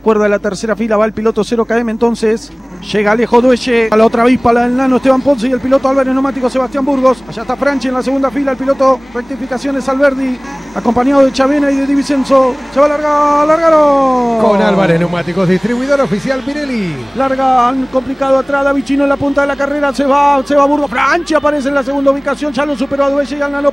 cuerda de la tercera fila, va el piloto 0KM entonces. Llega Alejo Duelle a la otra avispa, la del nano Esteban Ponce y el piloto Álvarez Neumático Sebastián Burgos. Allá está Franchi en la segunda fila, el piloto rectificaciones Alberdi, acompañado de Chavena y de Di Vicenzo. Se va a largar, largaron. Con Álvarez Neumáticos, distribuidor oficial Pirelli. Larga, complicado atrás, Davichino en la punta de la carrera, se va, se va Burgos. Franchi aparece en la segunda ubicación, ya lo superó a Duelle y nano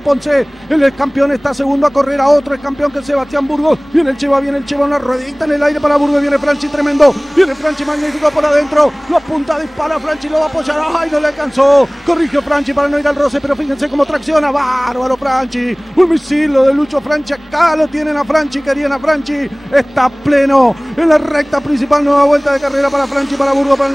Ponce. El ex campeón está segundo a correr a otro ex campeón que es Sebastián Burgos. Viene el Cheva, viene el Cheva, una ruedita en el aire para Burgos, viene Franchi tremendo. Viene Franchi magnífico por adentro. Lo apunta, dispara, Franchi lo va a apoyar. ¡Ay, no le alcanzó! Corrigió Franchi para no ir al roce, pero fíjense cómo tracciona. Bárbaro Franchi. Un misil lo de Lucho Franchi. Acá lo tienen a Franchi, querían a Franchi. Está pleno en la recta principal. Nueva vuelta de carrera para Franchi, para Burgos, para el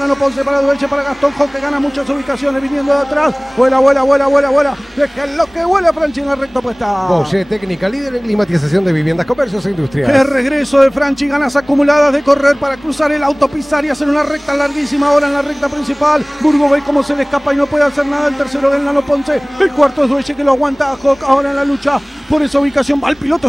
Nano Ponce, para Duelche, para Gastón Jo, que gana muchas ubicaciones viniendo de atrás. Vuela, vuela, vuela, vuela, vuela. Déjenlo que vuela Franchi en la recta puesta. Boche Técnica, líder en climatización de viviendas, comercios e industriales. El regreso de Franchi, ganas acumuladas de correr para cruzar el autopisar y hacer una recta larguísima ahora en la recta principal. Burgo ve cómo se le escapa y no puede hacer nada. El tercero del Nano Ponce. El cuarto es Dueche que lo aguanta a Hawk ahora en la lucha. Por esa ubicación va el piloto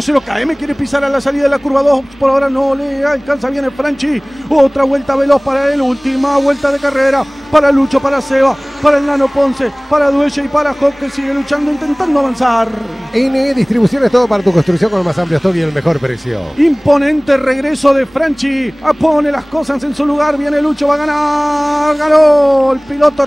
0KM, quiere pisar a la salida de la curva 2. Por ahora no le alcanza, viene Franchi. Otra vuelta veloz para él, última vuelta de carrera. Para Lucho, para Seba, para el Nano Ponce, para Dueche y para Hawk que sigue luchando, intentando avanzar. NE Distribuciones, todo para tu construcción con el más amplio stock y el mejor precio. Imponente regreso de Franchi. Pone las cosas en su lugar. Viene Lucho, va a ganar. Ganó el piloto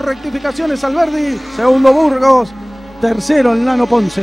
rectificaciones Alberdi. Segundo Burgos. Tercero el Nano Ponce.